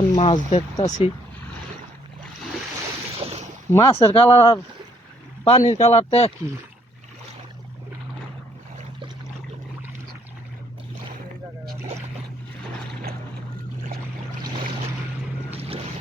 এখন মাছ দেখতাছি। মাছের কালার আর পানির কালারটা একই।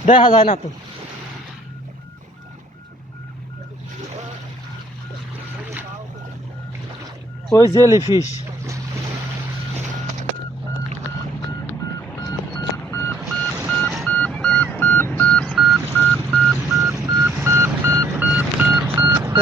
দেখা যায় না তো। ওই জেলি ফিশ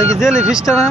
কি জেলি ফিশটা না?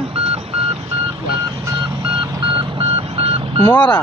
মরা।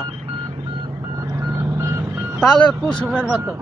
তালের কুসুমের মতো।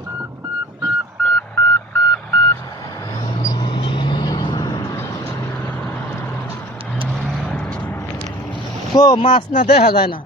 কো মাছ না দেখা যায় না?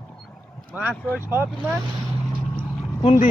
মাছ ওই সব মাছ।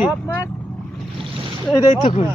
সব মাছ। এটাই তো কই।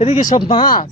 এদিকে সব মাছ।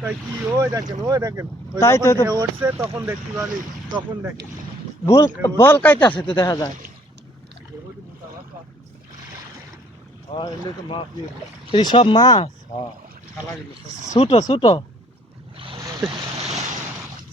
তাই কি? ওই দেখেন ওই দেখেন। তাই তো উঠছে তখন দেখতে পারি তখন দেখেন বল বল কাইতাছে তো দেখা যায়। হ্যাঁ এই সব মাছ? হ্যাঁ ছুটো ছুটো।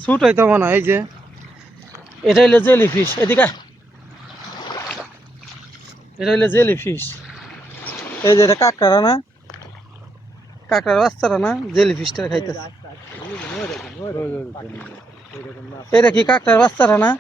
ছুটোই তো মনে হয় এই যে। এটা হইল জেলি ফিশ এদিকে এটা হইল জেলি ফিশ এই যে এটা কাঁকড়া না? কাঁকড়ার বাচ্চারা না জেলি ফিশটা খাইতেছে। এটা কি কাঁকড়ার বাচ্চারা না?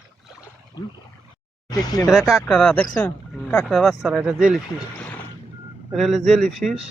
এটা কাঁকড়া দেখছেন। কাঁকড়ার বাচ্চারা এটা জেলি ফিশ এটা হলো জেলি ফিশ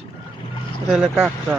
এটা হলো কাঁকড়া।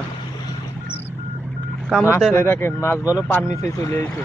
কামড় দেয় না। এই দেখেন মাছ বলো পার নিচে চলে আইছে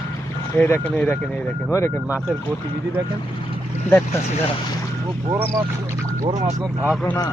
এই দেখেন এই দেখেন এই দেখেন। ওই দেখেন মাছের গতিবিধি দেখেন। দেখতেছি যারা বড় মাছ বড় মাছ ভাগো না।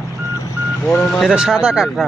বড় মাছ এটা সাদা কাঁকড়া।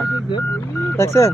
দেখছেন?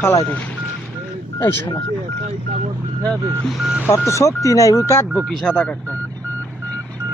ফালাই দিন এই ওর তো শক্তি নাই ওই কাটবো কি সাদা কাটটা?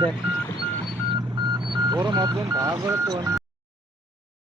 দেখ।